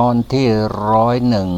ตอนที่ร้อยหนึ่ง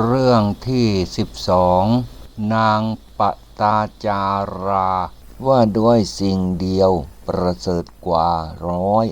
เรื่องที่สิบสองนางปตาจารา ว่าด้วยสิ่งเดียวประเสริฐกว่าร้อย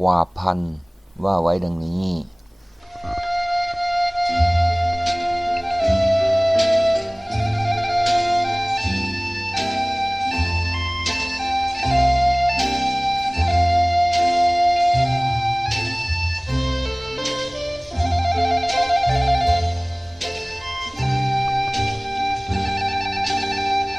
กว่าพันว่าไว้ดังนี้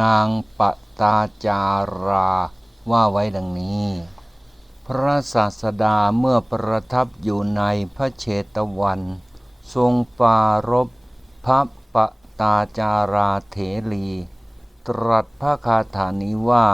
นางปตาจาราว่าไว้ดังนี้ พระศาสดาเมื่อประทับอยู่ในพระเชตวัน ทรงปรารบพระปตาจาราเถรี ตรัสพระคาถานี้ว่า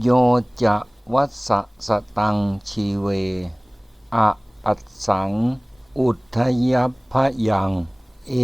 โยจะวัสสะสตังชีเวอะอัสสัง อุทยพยัง เอ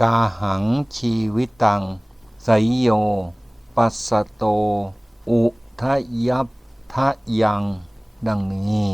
กาหังชีวิตัง ไสยโย ปัสสโต อุทยัพทะยัง ดังนี้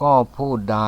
ก็ผู้ใด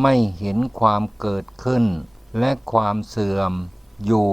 ไม่เห็นความเกิดขึ้น และความเสื่อมอยู่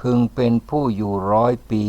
พึงเป็นผู้อยู่ร้อยปี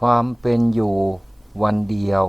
ความเป็นอยู่วันเดียว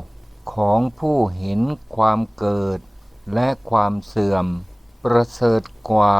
ของผู้เห็นความเกิด และความเสื่อม ประเสริฐกว่า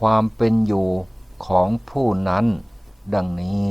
ความเป็นอยู่ของผู้นั้น ดังนี้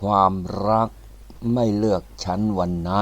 ความรักไม่เลือกชั้นวันนะ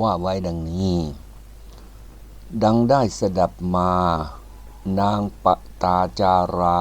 ว่าไว้ดังนี้ ดังได้สดับมา นางปตาจารา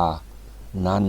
นั้น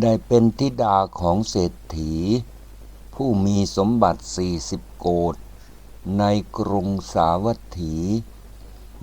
ได้เป็นธิดาของเศรษฐี ผู้มีสมบัติสี่สิบโกดในกรุงสาวัตถี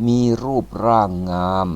มีรูปร่างงาม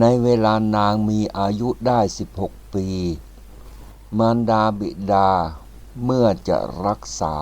ในเวลานางมีอายุได้สิบหกปี มารดาบิดาเมื่อจะรักษา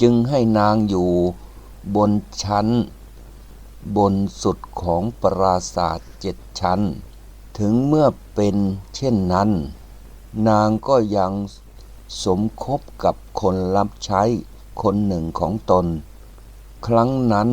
จึงให้นางอยู่บนชั้น บนสุดของปราสาทเจ็ดชั้น ถึงเมื่อเป็นเช่นนั้น นางก็ยังสมคบกับคนรับใช้คนหนึ่งของตน ครั้งนั้น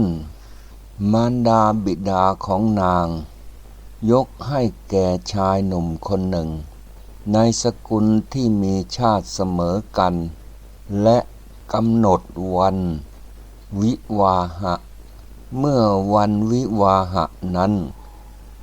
มารดาบิดาของนาง ยกให้แก่ชายหนุ่มคนหนึ่ง ในสกุลที่มีชาติเสมอกัน และกำหนดวัน วิวาหะ เมื่อวันวิวาหะนั้น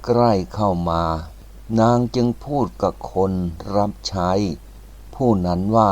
ใกล้เข้ามา นางจึงพูดกับคนรับใช้ ผู้นั้นว่า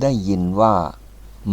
ได้ยินว่า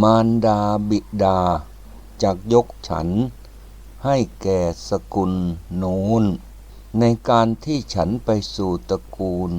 มารดาบิดาจากยกฉัน ให้แก่สกุลโน้น ในการที่ฉันไปสู่ตระกูล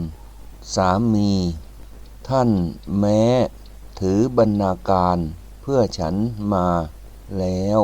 สามี ท่านแม้ถือบรรณาการเพื่อฉันมาแล้ว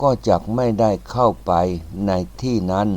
ก็จักไม่ได้เข้าไปในที่นั้น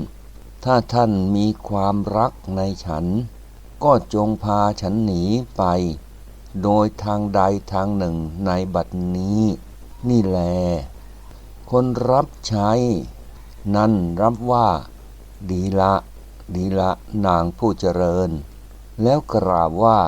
ถ้าท่านมีความรักในฉัน ก็จงพาฉันหนีไป โดยทางใดทางหนึ่งในบัดนี้ นี่แล คนรับใช้ นั้นรับว่า ดีละ ดีละนางผู้เจริญ แล้วกราบว่า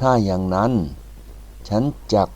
ถ้าอย่างนั้น ฉันจัก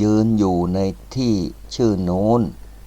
ยืนอยู่ในที่ชื่อโน้น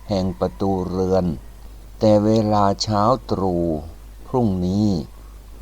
แห่งประตูเรือน แต่เวลาเช้าตรู่พรุ่งนี้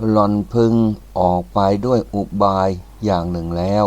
หล่อนพึงออกไปด้วยอุบายอย่างหนึ่งแล้ว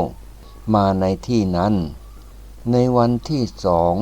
มาในที่นั้น ในวันที่สอง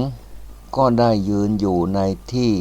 ก็ได้ยืนอยู่ในที่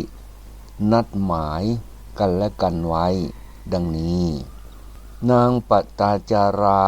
นัดหมายกันและกันไว้ ดังนี้ นางปตาจารา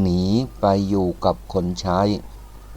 หนีไปอยู่กับคนใช้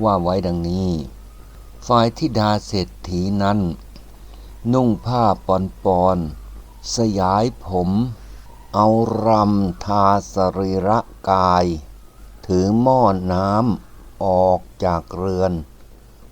ว่าไว้ดังนี้ ฝ่ายทิดาเศรษฐีนั้น นุ่งผ้าปอนปอนๆสยายผม เอารำทาสรีระกาย ถือหม้อน้ำออกจากเรือน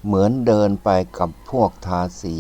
เหมือนเดินไปกับพวกทาสี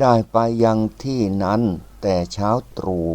ได้ไปยังที่นั้นแต่เช้าตรู่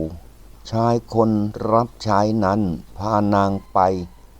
ชายคนรับใช้นั้นพานางไป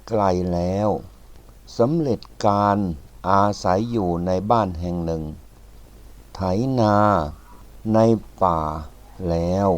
ไกลแล้วสำเร็จการอาศัยอยู่ในบ้านแห่งหนึ่ง ไถนาในป่าแล้ว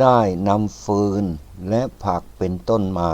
ได้นำฟืนและผักเป็นต้นมา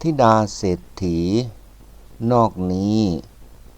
ทิดาเศรษฐี นอกนี้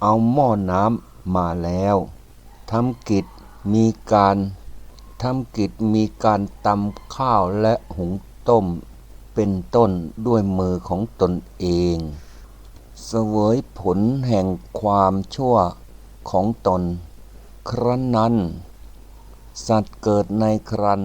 เอาหม้อน้ำมาแล้วทำกิจมีการ ทำกิจมีการตำข้าวและหุงต้มเป็นต้นด้วยมือของตนเองเสวยผลแห่งความชั่วของตน ครั้นนั้น สัตว์เกิดในครัน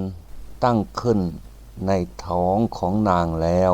ตั้งขึ้นในท้องของนางแล้ว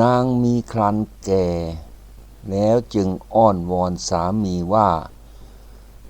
นางมีครันแก่ แล้วจึงอ้อนวอนสามีว่า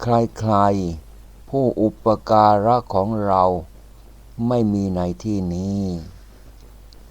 ใครๆ ผู้อุปการะของเราไม่มีในที่นี้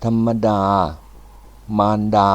ธรรมดา มารดา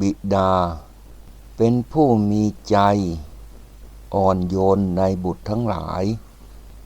บิดา เป็นผู้มีใจ อ่อนโยนในบุตรทั้งหลาย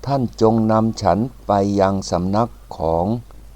ท่านจงนำฉันไปยังสำนักของ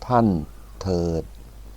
ท่านเถิด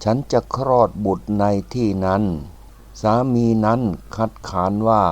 ฉันจะคลอดบุตรในที่นั้น สามีนั้นคัดค้านว่า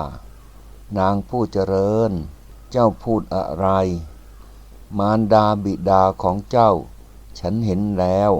นางผู้เจริญ เจ้าพูดอะไร มารดาบิดาของเจ้า ฉันเห็นแล้ว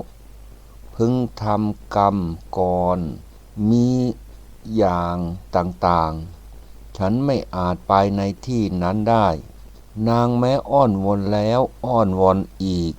พึงทำกรรมก่อน มีอย่างต่างๆ ฉันไม่อาจไปในที่นั้นได้ นางแม้อ้อนวอนแล้วอ้อนวอนอีก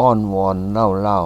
อ้อนวอนเล่าเล่า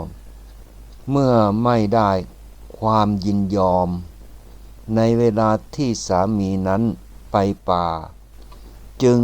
เมื่อไม่ได้ความยินยอม ในเวลาที่สามีนั้นไปป่า จึง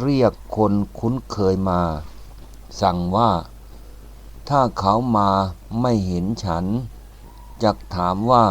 เรียกคนคุ้นเคยมา สั่งว่า ถ้าเขามาไม่เห็นฉันจักถามว่า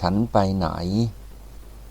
ฉันไปไหน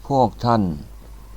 พวกท่าน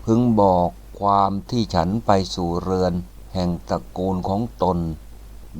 พึงบอกความที่ฉันไปสู่เรือนแห่งตระกูลของตน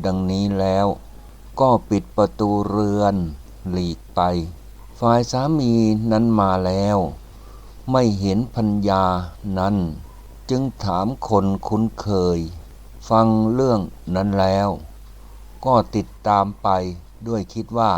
ดังนี้แล้วก็ปิดประตูเรือนหลีกไป ฝ่ายสามีนั้นมาแล้ว ไม่เห็นพัญญานั้น จึงถามคนคุ้นเคย ฟังเรื่องนั้นแล้ว ก็ติดตามไปด้วยคิดว่า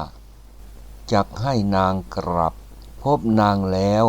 จักให้นางกลับ พบนางแล้ว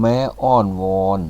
แม้อ้อนวอน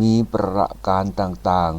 มีประการต่าง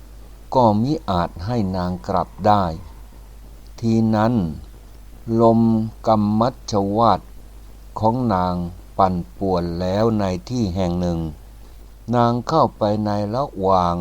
ๆ ก็มิอาจให้นางกลับได้ ทีนั้น ลมกรรมัชวาดของนางปั่นป่วนแล้วในที่แห่งหนึ่ง นางเข้าไปในระหว่าง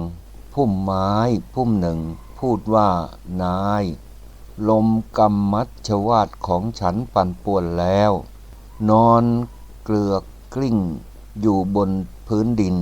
พุ่มไม้พุ่มหนึ่ง พูดว่านาย ลมกรรมัชวาดของฉันปั่นป่วนแล้ว นอนเกลือกกลิ้งอยู่บนพื้นดิน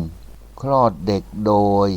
คลอดเด็กโดย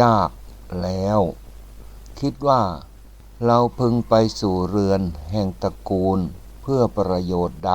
ยากแล้ว คิดว่าเราพึงไปสู่เรือนแห่งตระกูลเพื่อประโยชน์ใด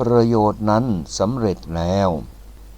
ประโยชน์นั้นสำเร็จแล้ว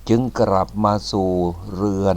จึงกลับมาสู่เรือน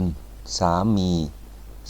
สามี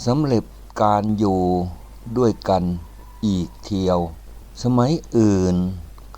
สำเร็จการอยู่ด้วยกันอีกเทียว สมัยอื่น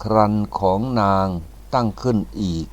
ครันของนางตั้งขึ้นอีก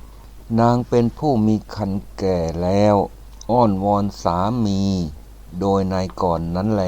นางเป็นผู้มีคันแก่แล้ว อ้อนวอนสามี โดยในก่อนนั้นแล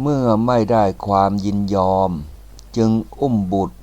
เมื่อไม่ได้ความยินยอม จึงอุ้มบุตร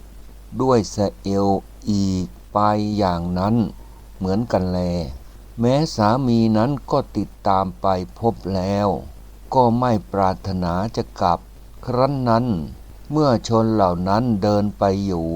ด้วยสเอวอีกไปอย่างนั้นเหมือนกันแล แม้สามีนั้นก็ติดตามไปพบแล้ว ก็ไม่ปรารถนาจะกลับ ครั้นนั้น เมื่อชนเหล่านั้นเดินไปอยู่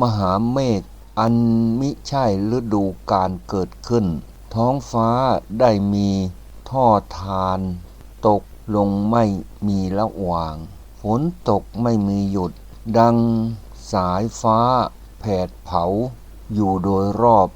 มหาเมฆอันมิใช่ฤดูการเกิดขึ้น ท้องฟ้าได้มีท่อทาน ตกลงไม่มีละวาง ฝนตกไม่มีหยุด ดังสายฟ้า แผดเผา อยู่โดยรอบ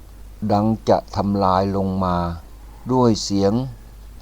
ดังจะทำลายลงมา ด้วยเสียง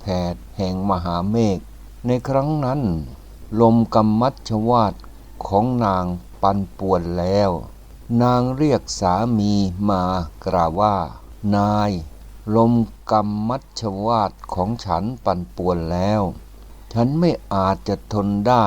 แผดแห่งมหาเมฆ ในครั้งนั้น ลมกำมัชวาดของนางปันป่วนแล้ว นางเรียกสามีมากล่าวว่า นาย ลมกำมัชวาดของฉันปั่นป่วนแล้ว ฉันไม่อาจจะทนได้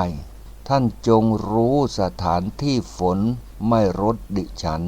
ท่านจงรู้สถานที่ฝนไม่รดดิฉัน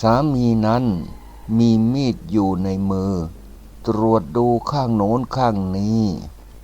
สามีนั้น มีมีดอยู่ในมือ ตรวจดูข้างโน้นข้างนี้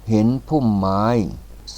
เห็นพุ่มไม้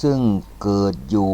ซึ่งเกิดอยู่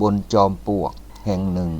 บนจอมปลวกแห่งหนึ่ง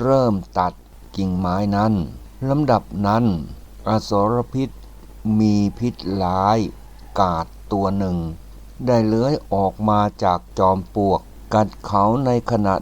เริ่มตัดกิ่งไม้นั้นลำดับนั้น อสรพิษมีพิษร้ายกาดตัวหนึ่ง ได้เลื้อยออกมาจากจอมปลวก กัดเขาในขณะ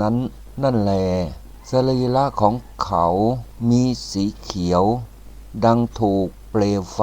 นั้นนั่นแล สรีระของเขามีสีเขียว ดังถูกเปลวไฟ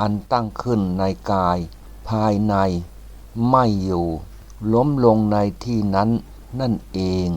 อันตั้งขึ้นในกาย ภายใน ไม่อยู่ ล้มลงในที่นั้นนั่นเอง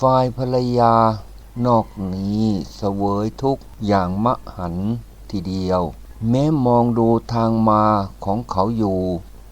ฝ่ายภรรยานอกนี้เสวยทุกอย่างมหันต์ทีเดียว แม้มองดูทางมาของเขาอยู่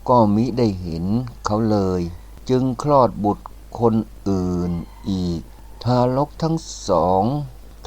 ก็มิได้เห็นเขาเลย จึงคลอดบุตรคนอื่นอีก ทารกทั้งสอง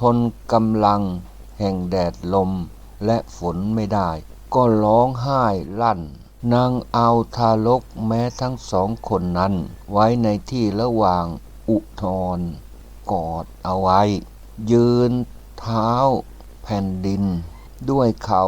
ทนกำลัง แห่งแดดลมและฝนไม่ได้ ก็ร้องไห้ลั่น นางเอาทารกแม้ทั้งสองคนนั้น ไว้ในที่ระหว่างอุทธรกอดเอาไว้ ยืนเท้า แผ่นดิน ด้วยเข่า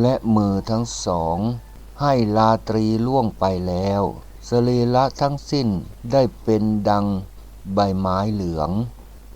และมือทั้งสอง ให้ลาตรีล่วงไปแล้ว สรีระทั้งสิ้นได้เป็นดัง ใบไม้เหลือง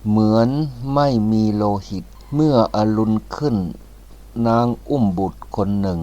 เหมือนไม่มีโลหิตเมื่ออรุณขึ้น นางอุ้มบุตรคนหนึ่ง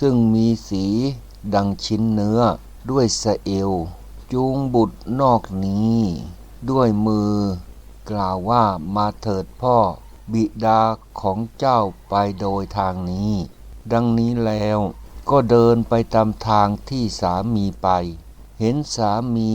ซึ่งมีสีดังชิ้นเนื้อด้วยสเอวจูงบุตรนอกนี้ ด้วยมือกล่าวว่ามาเถิดพ่อบิดาของเจ้าไปโดยทางนี้ ดังนี้แล้วก็เดินไปตามทางที่สามีไป เห็นสามี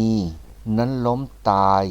นั้นล้มตาย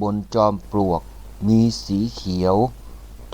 บนจอมปลวกมีสีเขียว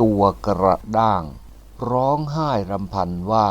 ตัวกระด้าง ร้องไห้รำพันว่า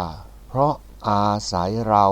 เพราะอาศัยเรา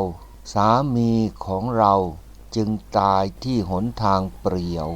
สามีของเราจึงตายที่หนทางเปรี่ยว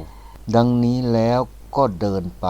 ดังนี้แล้วก็เดินไป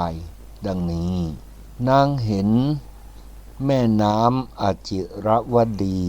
ดังนี้ นางเห็น แม่น้ำอจิรวดี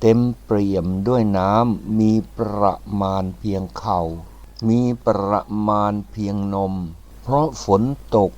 เต็มเปี่ยมด้วยน้ำมีประมาณเพียงเข่า มีประมาณเพียงนม เพราะฝนตก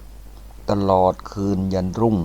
ตลอดคืนยันรุ่ง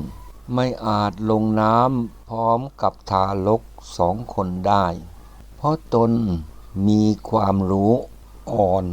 ไม่อาจลงน้ำพร้อมกับทารกสองคนได้ เพราะตนมีความรู้อ่อน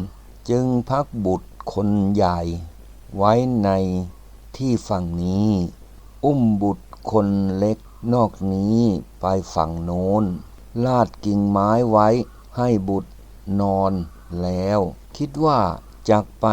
จึงพักบุตรคนใหญ่ ไว้ในที่ฝั่งนี้ อุ้มบุตรคนเล็กนอกนี้ไปฝั่งโน้น ลาดกิ่งไม้ไว้ให้บุตรนอน แล้ว คิดว่าจากไป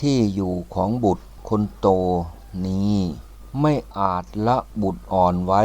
ที่อยู่ของบุตรคนโตนี้ ไม่อาจละบุตรอ่อนไว้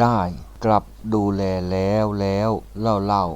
ได้ กลับดูแลแล้วแล้วเล่าเล่า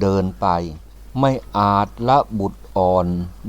เดินไป ไม่อาจละบุตรอ่อน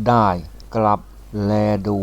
ได้ กลับแลดู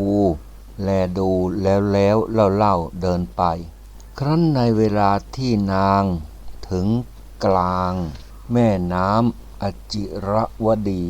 แลดูแล้วแล้วเล่าเล่าเดินไป ครั้นในเวลาที่นางถึงกลาง แม่น้ำ อจิระวดี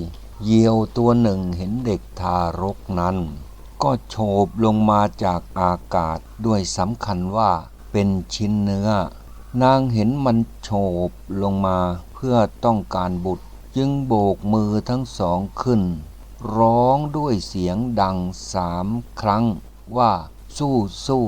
เหยี่ยวตัวหนึ่งเห็นเด็กทารกนั้น ก็โฉบลงมาจากอากาศด้วยสำคัญว่าเป็นชิ้นเนื้อ นางเห็นมันโฉบลงมาเพื่อต้องการบุตร จึงโบกมือทั้งสองขึ้น ร้องด้วยเสียงดังสามครั้งว่า สู้สู้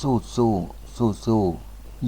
สู้สู้สู้สู้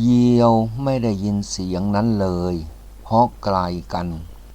เยียวไม่ได้ยินเสียงนั้นเลย เพราะไกลกัน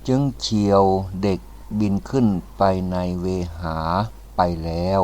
จึงเฉียวเด็กบินขึ้นไปในเวหาไปแล้ว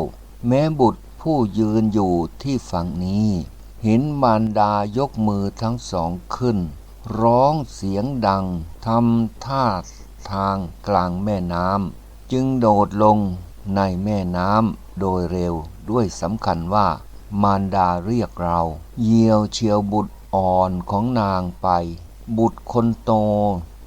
แม้บุตรผู้ยืนอยู่ที่ฝั่งนี้ เห็นมารดายกมือทั้งสองขึ้น ร้องเสียงดังทำท่าทางกลางแม่น้ำจึงโดดลงในแม่น้ำโดยเร็วด้วยสำคัญว่ามารดาเรียกเราเยี่ยวเชียวบุตรอ่อนของนางไป บุตรคนโต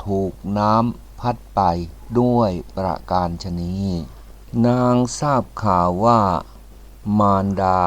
ถูกน้ำ พัดไปด้วยประการชนีนางทราบข่าวว่า มารดา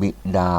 บิดา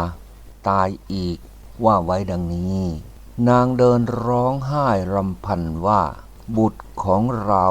ตายอีกว่าไว้ดังนี้ นางเดินร้องไห้รำพันว่า บุตรของเรา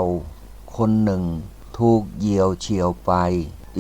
คนหนึ่งถูกเหยี่ยวเฉียวไป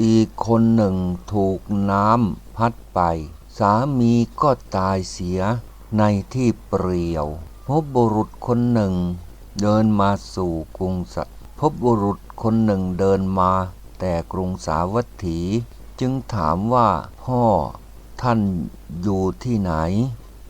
อีกคนหนึ่งถูกน้ำพัดไป สามีก็ตายเสียในที่เปรี่ยวพบบุรุษคนหนึ่ง เดินมาสู่กรุงสะพบบุรุษคนหนึ่งเดินมา แต่กรุงสาวัตถี จึงถามว่าพ่อท่านอยู่ที่ไหน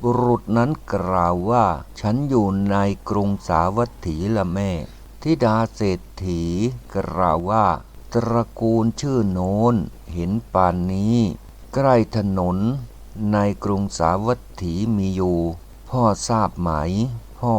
บุรุษนั้นกล่าวว่า ฉันอยู่ในกรุงสาวัตถีละแม่ทิดาเศรษฐีกล่าวว่า ตระกูลชื่อโน้นเห็นป่านนี้ ใกล้ถนน ในกรุงสาวัตถีมีอยู่ พ่อทราบไหม พ่อ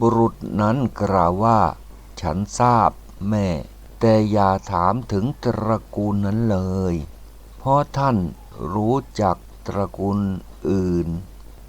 บุรุษนั้นกล่าวว่า ฉันทราบแม่ แต่อย่าถามถึงตระกูลนั้นเลย เพราะท่านรู้จักตระกูลอื่น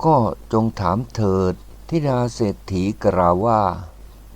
ก็จงถามเถิดทิดาเศรษฐีกล่าวว่า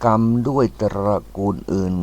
กรรมด้วยตระกูลอื่น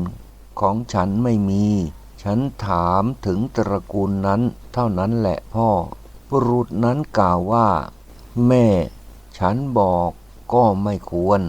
ของฉันไม่มี ฉันถามถึงตระกูลนั้นเท่านั้นแหละพ่อ บุรุษนั้นกล่าวว่า แม่ ฉันบอกก็ไม่ควร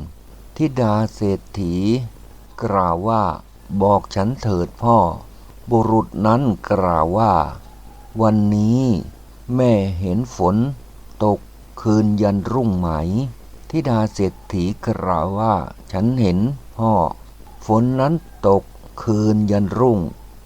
ทิดาเศรษฐี กล่าวว่า บอกฉันเถิดพ่อ บุรุษนั้นกล่าวว่า วันนี้แม่เห็นฝน ตกคืนยันรุ่งไหมทิดาเศรษฐีกล่าวว่า ฉันเห็นพ่อ ฝนนั้นตกคืนยันรุ่ง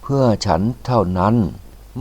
เพื่อฉันเท่านั้น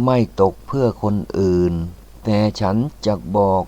ไม่ตกเพื่อคนอื่น แต่ฉันจะบอก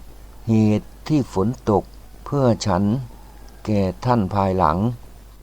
เหตุที่ฝนตกเพื่อฉัน แก่ท่านภายหลัง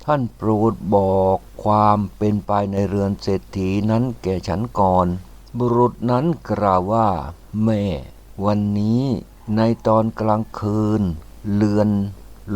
ท่านโปรดบอกความเป็นไปในเรือนเศรษฐีนั้นแก่ฉันก่อน บุรุษนั้นกล่าวว่า แม่ วันนี้ในตอนกลางคืนเรือน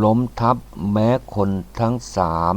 ล้มทับแม้คนทั้งสาม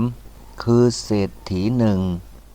คือเศรษฐีหนึ่ง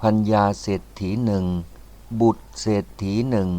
พัญญาเศรษฐีหนึ่งบุตรเศรษฐีหนึ่ง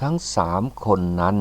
ทั้งสามคนนั้น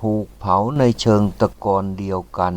ถูกเผาในเชิงตะกอนเดียวกัน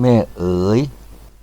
แม่เอ๋ย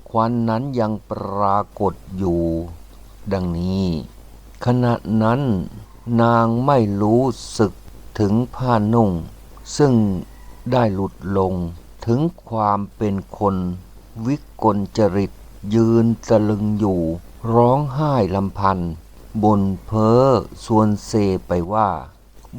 ควันนั้นยังปรากฏอยู่ ดังนี้ ขณะนั้นนางไม่รู้สึกถึงผ้านุ่ง ซึ่งได้หลุดลงถึงความเป็นคนวิกลจริตยืนตะลึงอยู่ ร้องไห้ลำพันบนเพ้อส่วนเซไปว่า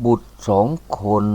บุตรสองคน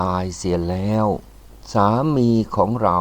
ตายเสียแล้ว สามีของเรา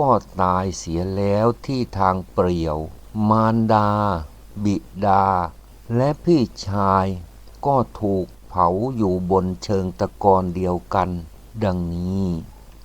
ก็ตายเสียแล้วที่ทางเปรี่ยว มารดา บิดา และพี่ชายก็ถูกเผาอยู่บนเชิงตะกอนเดียวกัน ดังนี้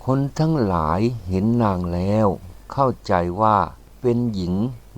คนทั้งหลายเห็นนางแล้ว เข้าใจว่าเป็นหญิง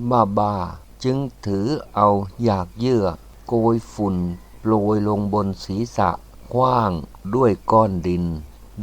บ้าบ้าจึงถือเอาอยากเยื่อ โกยฝุ่นโปรยลงบนศีรษะกว้างด้วยก้อนดิน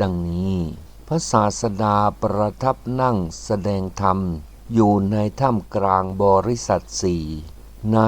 ดังนี้ พระศาสดาประทับนั่งแสดงธรรม อยู่ในถ้ำกลางบริษัทสี่ใน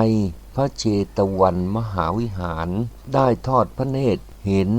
พระเชตวันมหาวิหารได้ทอดพระเนตรเห็น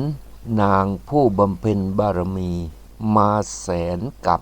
นางผู้บำเพ็ญบารมี มาแสนกับ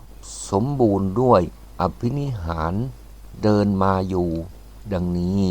สมบูรณ์ด้วยอภินิหารเดินมาอยู่ ดังนี้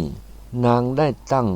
นางได้ตั้ง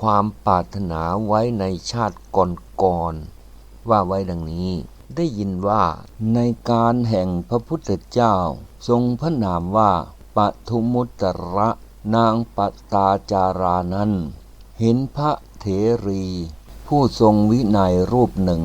ความปรารถนาไว้ในชาติก่อนๆว่าไว้ดังนี้ ได้ยินว่า ในการแห่งพระพุทธเจ้า ทรงพระนามว่าปทุมุตระนางปตาจารานั้น เห็นพระเถรี ผู้ทรงวินัยรูปหนึ่ง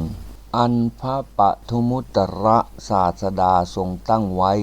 อันพระปทุมุตตระศาสดาทรงตั้งไว้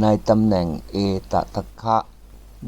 ในตำแหน่งเอตตะคะ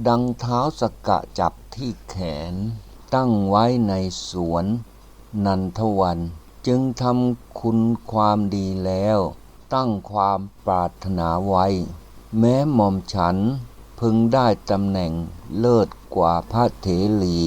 ดังเท้าสกกะจับที่แขน ตั้งไว้ในสวน นันทวัน จึงทำคุณความดีแล้ว ตั้งความปรารถนาไว้ แม้หม่อมฉันพึงได้ตำแหน่งเลิศกว่าพระเถรี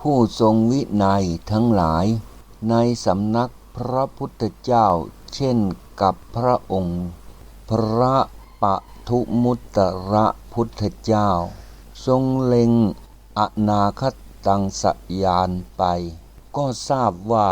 ผู้ทรงวินัยทั้งหลาย ในสำนักพระพุทธเจ้าเช่นกับพระองค์ พระปะทุมุตตระพุทธเจ้า ทรงเล็งอนาคตังสยานไป ก็ทราบว่า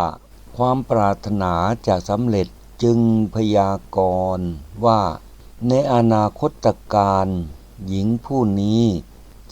ความปรารถนาจะสำเร็จจึงพยากรณ์ว่า ในอนาคตการ หญิงผู้นี้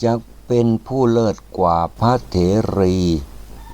จะเป็นผู้เลิศกว่าพระเถรี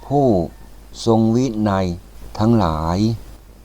ผู้ทรงวินัยทั้งหลาย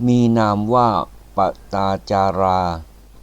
มีนามว่าปตาจารา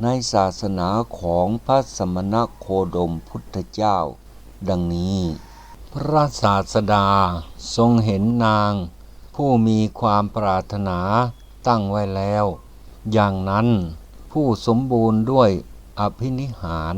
ในศาสนาของพระสมณโคดมพุทธเจ้า ดังนี้ พระศาสดาทรงเห็นนาง ผู้มีความปรารถนาตั้งไว้แล้ว อย่างนั้นผู้สมบูรณ์ด้วยอภินิหาร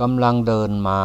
กำลังเดินมา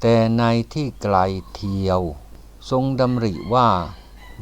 แต่ในที่ไกลเทียว ทรงดำริว่า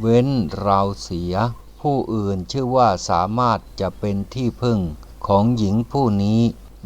เว้นเราเสีย ผู้อื่นชื่อว่าสามารถจะเป็นที่พึ่งของหญิงผู้นี้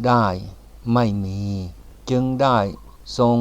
ได้ไม่มี จึงได้ทรง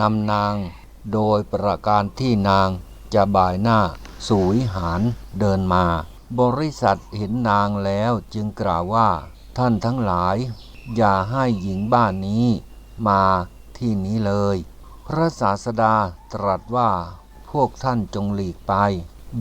นำนาง โดยประการที่นางจะบ่ายหน้า สู่วิหารเดินมา บริษัทเห็นนางแล้วจึงกล่าวว่า ท่านทั้งหลาย อย่าให้หญิงบ้านนี้ มาที่นี้เลย พระศาสดาตรัสว่า พวกท่านจงหลีกไป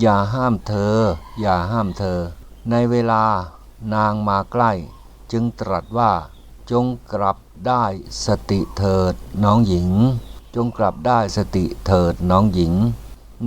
อย่าห้ามเธอ อย่าห้ามเธอ ในเวลานางมาใกล้ จึงตรัสว่า จงกลับได้สติเถิดน้องหญิง จงกลับได้สติเถิดน้องหญิง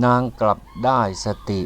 นางกลับได้สติ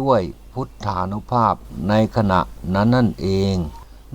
ด้วยพุทธานุภาพในขณะนั้นนั่นเอง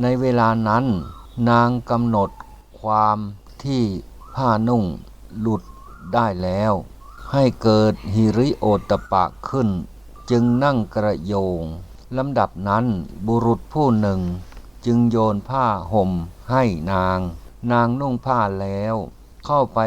ในเวลานั้น นางกำหนดความที่ผ้านุ่งหลุดได้แล้ว ให้เกิดหิริโอตตปะขึ้น จึงนั่งกระโยงลำดับนั้นบุรุษผู้หนึ่ง จึงโยนผ้าห่มให้นาง นางนุ่งผ้าแล้ว เข้าไป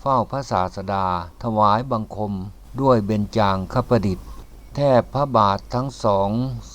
เฝ้าพระศาสดาถวายบังคม ด้วยเบญจางคประดิษฐ์ แทบพระบาททั้งสอง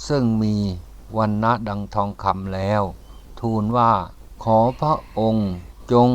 ซึ่งมีวันณะดังทองคำแล้ว ทูลว่าขอพระองค์จง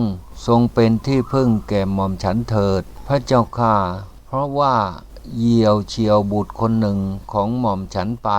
ทรงเป็นที่พึ่งแก่หม่อมฉันเถิด พระเจ้าข้าเพราะว่าเหยี่ยวเฉียวบุตรคนหนึ่งของหม่อมฉันไป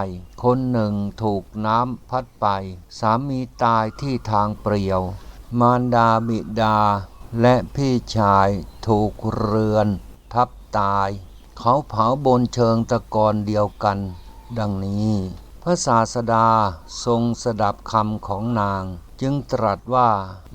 คนหนึ่งถูกน้ำพัดไป สามีตายที่ทางเปรียว มารดาบิดา และพี่ชายถูกเรือนทับตาย เขาเผาบนเชิงตะกอนเดียวกัน ดังนี้ พระศาสดาทรงสดับคำของนาง จึงตรัสว่า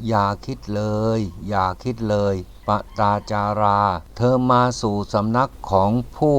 อย่าคิดเลย อย่าคิดเลยปตาจารา เธอมาสู่สำนักของผู้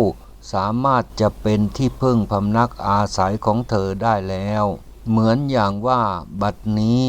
สามารถจะเป็นที่พึ่งพำนักอาศัยของเธอได้แล้ว เหมือนอย่างว่าบัดนี้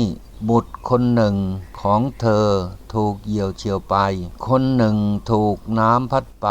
บุตรคนหนึ่งของเธอถูกเหยี่ยวเฉียวไป คนหนึ่งถูกน้ำพัดไป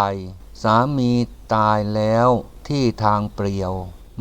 สามีตายแล้วที่ทางเปลี่ยว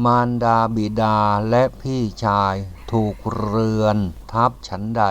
มารดาบิดาและพี่ชายถูกเรือนทับฉันใด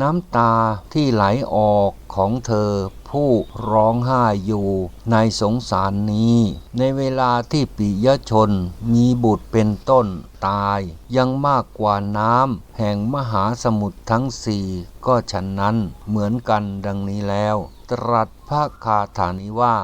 น้ำตาที่ไหลออกของเธอผู้ร้องไห้อยู่ในสงสารนี้ ในเวลาที่ปิยชนมีบุตรเป็นต้นตาย ยังมากกว่าน้ำแห่งมหาสมุทรทั้งสี่ก็ฉันนั้นเหมือนกันดังนี้แล้ว ตรัสพระคาถานี้ว่า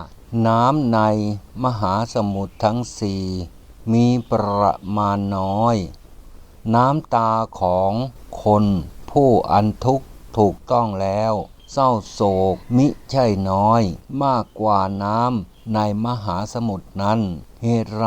น้ำในมหาสมุทรทั้งสี่มีประมาณน้อย น้ำตาของคนผู้อันทุกข์ถูกต้องแล้ว เศร้าโศกมิใช่น้อย มากกว่าน้ำในมหาสมุทรนั้น เหตุไร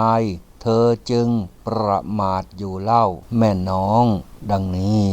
เธอจึงประมาทอยู่เล่าแม่น้อง ดังนี้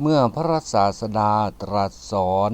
เมื่อพระศาสดาตรัสสอน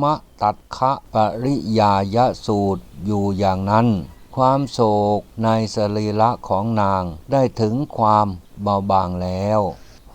มะตัดคะปริยายสูตรอยู่อย่างนั้น ความโศกในสรีระของนางได้ถึงความเบาบางแล้ว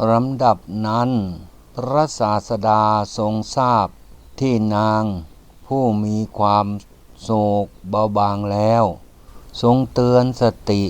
ลำดับนั้น พระศาสดาทรงทราบที่นางผู้มีความโศกเบาบางแล้ว ทรงเตือนสติ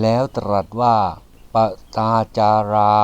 แล้วตรัสว่าปตาจารา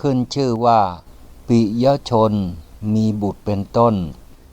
ขึ้นชื่อว่า ปิยชนมีบุตรเป็นต้น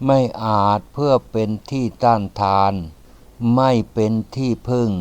ไม่อาจเพื่อเป็นที่ต้านทาน ไม่เป็นที่พึ่ง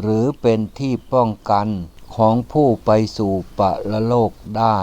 หรือเป็นที่ป้องกันของผู้ไปสู่ปรโลกได้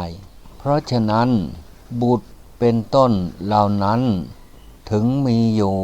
เพราะฉะนั้นบุตรเป็นต้นเหล่านั้น ถึงมีอยู่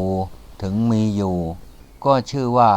ถึงมีอยู่ ก็ชื่อว่า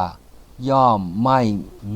ย่อมไม่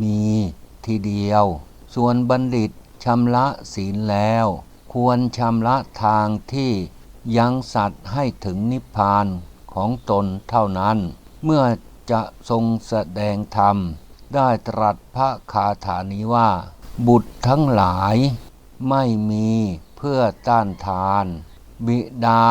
มีทีเดียว ส่วนบัณฑิตชำระศีลแล้ว ควรชำระทางที่ ยังสัตว์ให้ถึงนิพพานของตนเท่านั้น เมื่อจะทรงแสดงธรรม ได้ตรัสพระคาถานี้ว่า บุตรทั้งหลายไม่มีเพื่อต้านทาน บิดา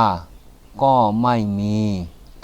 ก็ไม่มี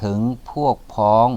ถึงพวกพ้อง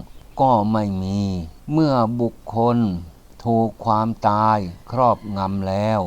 ก็ไม่มี เมื่อบุคคลถูกความตายครอบงำแล้ว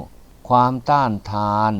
ความต้านทาน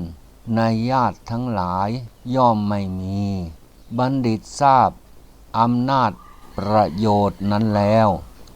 ในญาติทั้งหลายย่อมไม่มี บัณฑิตทราบอำนาจประโยชน์นั้นแล้ว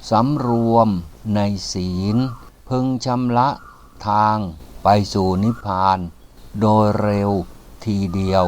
สำรวมในศีล พึงชำระทางไปสู่นิพพาน โดยเร็วทีเดียว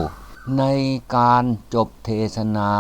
ในการจบเทศนา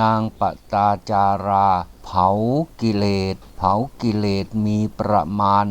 นางปตาจารา เผากิเลส เผากิเลสมีประมาณ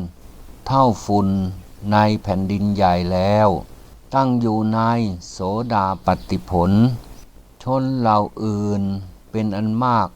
เท่าฝุ่นในแผ่นดินใหญ่แล้ว ตั้งอยู่ในโสดาปฏิผล ชนเหล่าอื่นเป็นอันมาก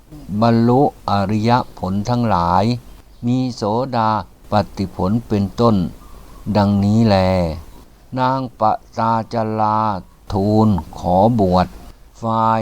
บรรลุอริยผลทั้งหลาย มีโสดาปฏิผลเป็นต้น ดังนี้แล นางปตาจลาทูลขอบวชฝ่าย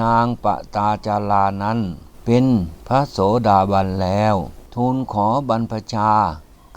นางปตาจารานั้น เป็นพระโสดาบันแล้ว ทูลขอบรรพชา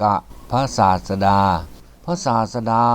กะพระศาสดา พระศาสดา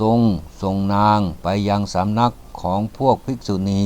ทรงส่งนางไปยังสำนักของพวกภิกษุณี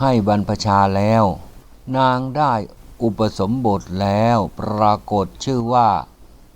ให้บรรพชาแล้ว นางได้อุปสมบทแล้วปรากฏชื่อว่า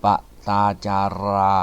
ปตาจารา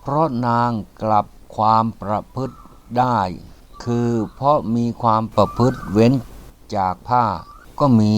เพราะนางกลับความประพฤติได้ คือเพราะมีความประพฤติเว้นจากผ้าก็มี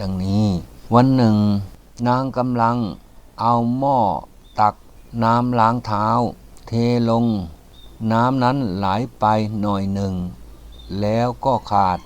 ดังนี้ วันหนึ่ง นางกำลังเอาหม้อตักน้ำล้างเท้า ทลง น้ำนั้นไหลไปหน่อยหนึ่ง แล้วก็ขาด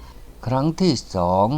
ครั้งที่สอง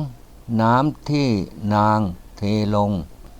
น้ำที่นางเทลง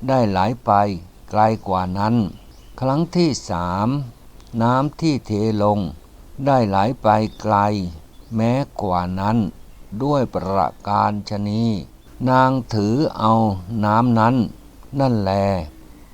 ได้ไหลไปไกลกว่านั้น ครั้งที่สามน้ำที่เทลง ได้ไหลไปไกล แม้กว่านั้น ด้วยประการชนีนางถือเอาน้ำนั้น นั่นแล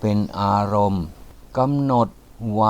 เป็นอารมณ์กำหนดไว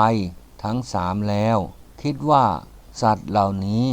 ทั้งสามแล้ว คิดว่าสัตว์เหล่านี้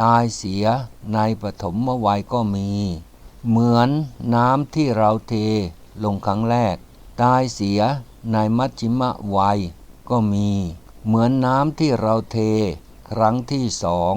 ตายเสียในปฐมวัยก็มี เหมือนน้ำที่เราเทลงครั้งแรก ตายเสียในมัชชิมวัยก็มี เหมือนน้ำที่เราเท ครั้งที่สอง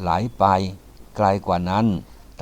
ไหลไป ไกลกว่านั้น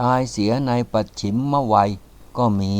ตายเสียในปัจฉิมวัยก็มี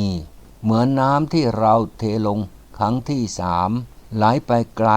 เหมือนน้ำที่เราเทลงครั้งที่สาม ไหลไปไกล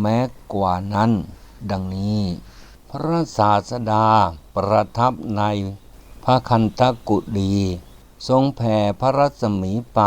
แม้กว่านั้น ดังนี้ พระศาสดาประทับในพระคันธกุฎีทรงแผ่พระรัศมีไป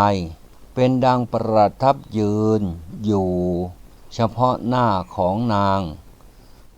เป็นดังประทับยืนอยู่ เฉพาะหน้าของนาง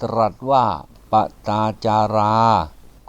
ตรัสว่าปตาจารา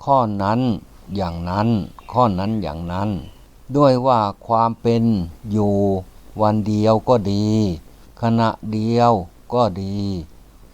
ข้อนั้นอย่างนั้น ข้อนั้นอย่างนั้น ด้วยว่าความเป็นอยู่วันเดียวก็ดี ขณะเดียวก็ดี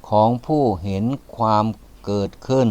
ของผู้เห็นความเกิดขึ้น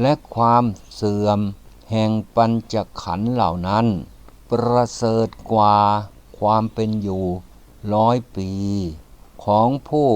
และความเสื่อม แห่งปัญจขันธ์เหล่านั้น ประเสริฐกว่าความเป็นอยู่ร้อยปี ของผู้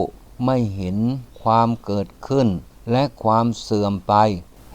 ไม่เห็นความเกิดขึ้น และความเสื่อมไป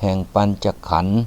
แห่งปัญจขันธ์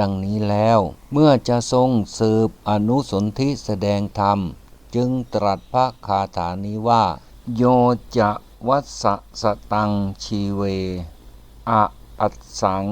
ดังนี้แล้ว เมื่อจะทรงสืบอนุสนธิแสดงธรรม จึงตรัสพระคาถานี้ว่า โยจะวัสสตังชีเวอะอัสสัง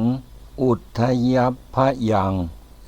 อุทยพยัง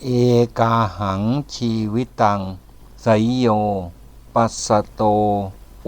เอกาหังชีวิตังไสยโย ปัสสโต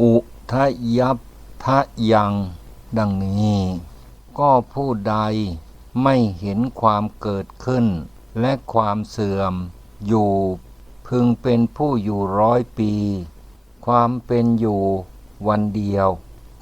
อุทยัพทะยัง ดังนี้ ก็ผู้ใดไม่เห็นความเกิดขึ้น และความเสื่อม อยู่ พึงเป็นผู้อยู่ร้อยปี ความเป็นอยู่ วันเดียว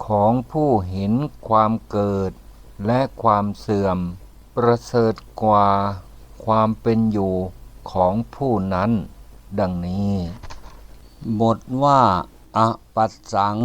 ของผู้เห็นความเกิดและความเสื่อม ประเสริฐกว่าความเป็นอยู่ของผู้นั้น ดังนี้ บทว่าอปัสสัง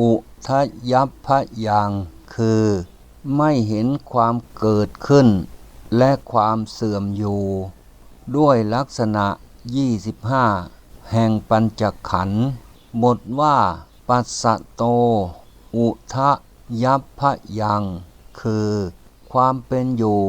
อุทยัพพยังคือ ไม่เห็นความเกิดขึ้น และความเสื่อมอยู่ ด้วยลักษณะ 25 แห่งปัญจขันธ์บทว่า ปัสสโต อุทะยัพพยัง คือ ความเป็นอยู่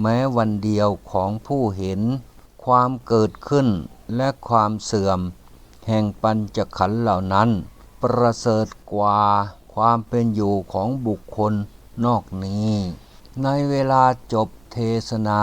แม้วันเดียวของผู้เห็น ความเกิดขึ้นและความเสื่อม แห่งปัญจขันธ์เหล่านั้น ประเสริฐกว่าความเป็นอยู่ของบุคคลนอกนี้ ในเวลาจบเทศนา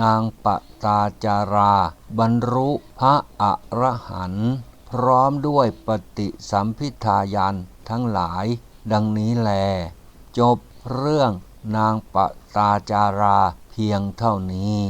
นางปตาจารา บรรลุพระอรหันต์ พร้อมด้วยปฏิสัมพิทายานทั้งหลาย ดังนี้แล จบเรื่องนางปตาจาราเพียงเท่านี้